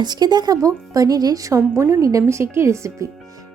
আজকে দেখাবো পনিরের সম্পূর্ণ নিরামিষ একটি রেসিপি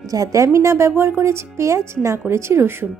যাতে আমি না ব্যবহার করেছি পেঁয়াজ, না করেছি রসুন।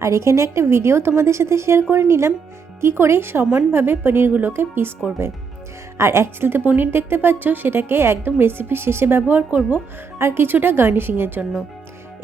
আর এখানে একটা ভিডিও তোমাদের সাথে শেয়ার করে নিলাম, কি করে সমানভাবে পনিরগুলোকে পিস করবে। আর এক চিলতে পনির দেখতে পাচ্ছ, সেটাকে একদম রেসিপি শেষে ব্যবহার করব, আর কিছুটা গার্নিশিংয়ের জন্য।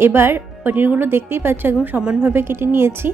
এবার পনিরগুলো দেখতেই পাচ্ছ, একদম সমানভাবে কেটে নিয়েছি।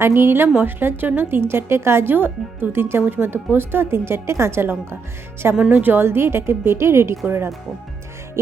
আর নিয়ে নিলাম মশলার জন্য তিন চারটে কাজু, দু তিন চামচ মতো পোস্ত আর তিন চারটে কাঁচা লঙ্কা। সামান্য জল দিয়ে এটাকে বেটে রেডি করে রাখব।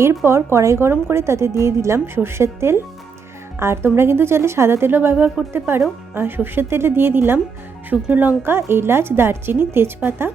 এরপর কড়াই গরম করে তাতে দিয়ে দিলাম সর্ষের তেল। আর তোমরা কিন্তু চাইলে সাদা তেলও ব্যবহার করতে পারো। আর সর্ষের তেলে দিয়ে দিলাম শুকনো লঙ্কা, এলাচ, দারচিনি, তেজপাতা।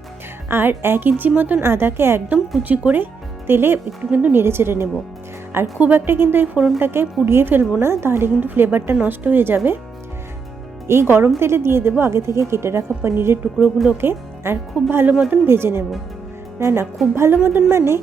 আর এক ইঞ্চি মতন আদাকে একদম কুচি করে তেলে একটু কিন্তু নেড়ে চেড়ে নেব। আর খুব একটা কিন্তু এই ফোড়নটাকে পুড়িয়ে ফেলব না, তাহলে কিন্তু ফ্লেভারটা নষ্ট হয়ে যাবে। এই গরম তেলে দিয়ে দেবো আগে থেকে কেটে রাখা পনিরের টুকরোগুলোকে আর খুব ভালো মতন ভেজে নেব। না না, খুব ভালো মতন মানে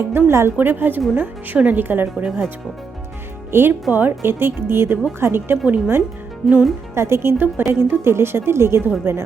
একদম লাল করে ভাজবো না, সোনালি কালার করে ভাজবো। এরপর এতে দিয়ে দেবো খানিকটা পরিমাণ নুন, তাতে কিন্তু এটা কিন্তু তেলের সাথে লেগে ধরবে না।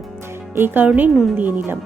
এই কারণেই নুন দিয়ে নিলাম।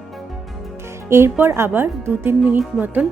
এরপর আবার দু তিন মিনিট মতন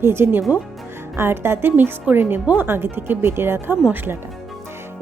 ভেজে নেব। আর তাতে মিক্স করে নেব আগে থেকে বেটে রাখা মশলাটা।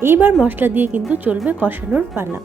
এইবার মশলা দিয়ে কিন্তু চলবে কষানোর পালা।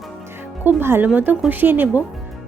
খুব ভালো মতো কষিয়ে নেব।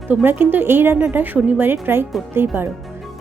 তোমরা কিন্তু এই রান্নাটা শনিবারে ট্রাই করতেই পারো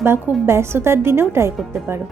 বা খুব ব্যস্ততার দিনেও ট্রাই করতে পারো।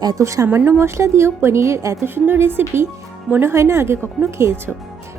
এত সামান্য মশলা দিয়েও পনিরের এত সুন্দর রেসিপি মনে হয় না আগে কখনো খেয়েছো।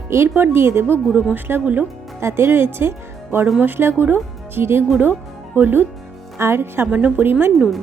এরপর দিয়ে দেব গুঁড়ো মশলাগুলো। তাতে রয়েছে গরম মশলা গুঁড়ো, জিরে গুঁড়ো, হলুদ আর সামান্য পরিমাণ নুন।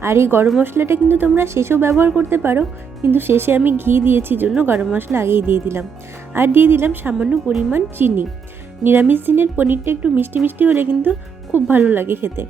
আর এই গরম মশলাটা কিন্তু তোমরা শেষেও ব্যবহার করতে পারো, কিন্তু শেষে আমি ঘি দিয়েছি জন্য গরম মশলা আগেই দিয়ে দিলাম। আর দিয়ে দিলাম সামান্য পরিমাণ চিনি। নিরামিষ দিনের পনিরটা একটু মিষ্টি মিষ্টি হলে কিন্তু খুব ভালো লাগে খেতে।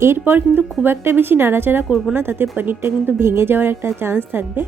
এরপর কিন্তু খুব একটা বেশি নাড়াচাড়া করব না, তাতে পনিরটা কিন্তু ভেঙে যাওয়ার একটা চান্স থাকবে।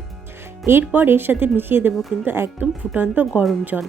এরপর এর সাথে মিশিয়ে দেবো কিন্তু একদম ফুটন্ত গরম জল।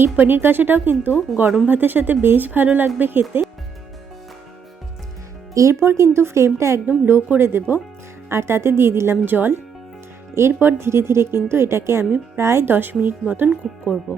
এই পনির কাঁচাটাও কিন্তু গরম ভাতের সাথে বেশ ভালো লাগবে খেতে। এরপর কিন্তু ফ্লেমটা একদম লো করে দেব আর তাতে দিয়ে দিলাম জল। এরপর ধীরে ধীরে কিন্তু এটাকে আমি প্রায় দশ মিনিট মতন কুক করব।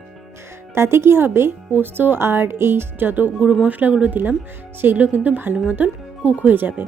তাতে কি হবে, পোস্ত আর এই যত গুঁড়ো মশলাগুলো দিলাম, সেগুলো কিন্তু ভালো মতন কুক হয়ে যাবে।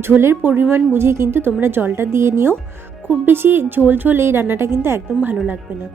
ঝোলের পরিমাণ বুঝে কিন্তু তোমরা জলটা দিয়ে নিও। খুব বেশি ঝোল ঝোল এই রান্নাটা কিন্তু একদম ভালো লাগবে না।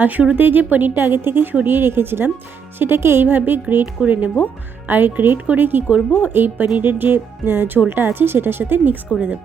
আর শুরুতেই যে পনিরটা আগে থেকে সরিয়ে রেখেছিলাম, সেটাকে এইভাবে গ্রেট করে নেব। আর গ্রেট করে কি করব? এই পনিরের যে ঝোলটা আছে, সেটার সাথে মিক্স করে দেব।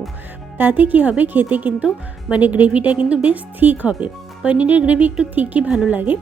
তাতে কি হবে? খেতে কিন্তু মানে গ্রেভিটা কিন্তু বেশ থিক হবে। পনিরের গ্রেভি একটু থিকই ভালো লাগে।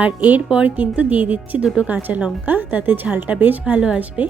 আর এরপর কিন্তু দিয়ে দিচ্ছি দুটো কাঁচা লঙ্কা, তাতে ঝালটা বেশ ভালো আসবে।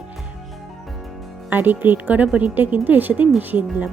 আর এই গ্রেট করা পনিরটা কিন্তু এর সাথে মিশিয়ে নিলাম।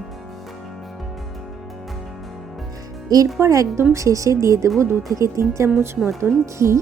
এরপর একদম শেষে দিয়ে দেবো দু থেকে তিন চামচ মতন ঘি।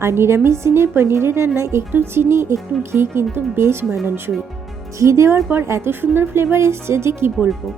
আর নিরামিষ দিনের পনিরের রান্নায় একটু চিনি, একটু ঘি কিন্তু বেশ মানানসই। ঘি দেওয়ার পর এত সুন্দর ফ্লেভার এসছে যে কি বলব?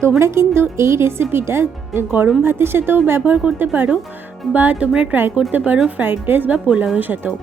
তোমরা কিন্তু এই রেসিপিটা গরম ভাতের সাথেও ব্যবহার করতে পারো বা তোমরা ট্রাই করতে পারো ফ্রাইড রাইস বা পোলাওয়ের সাথেও।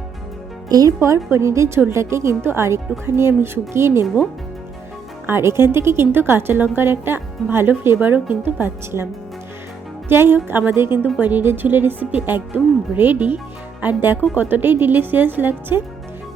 এরপর পনিরের ঝোলটাকে কিন্তু আর একটুখানি আমি শুকিয়ে নেব। আর এখান থেকে কিন্তু কাঁচা লঙ্কার একটা ভালো ফ্লেভারও কিন্তু পাচ্ছিলাম। যাই হোক, আমাদের কিন্তু পনিরের ঝোলের রেসিপি একদম রেডি আর দেখো কতটাই ডিলিশিয়াস লাগছে।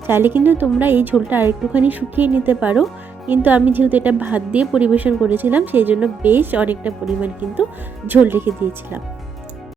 চাইলে কিন্তু তোমরা এই ঝোলটা আরেকটুখানি শুকিয়ে নিতে পারো। কিন্তু আমি যেহেতু এটা ভাত দিয়ে পরিবেশন করেছিলাম, সেই জন্য বেশ অনেকটা পরিমাণ কিন্তু ঝোল রেখে দিয়েছিলাম।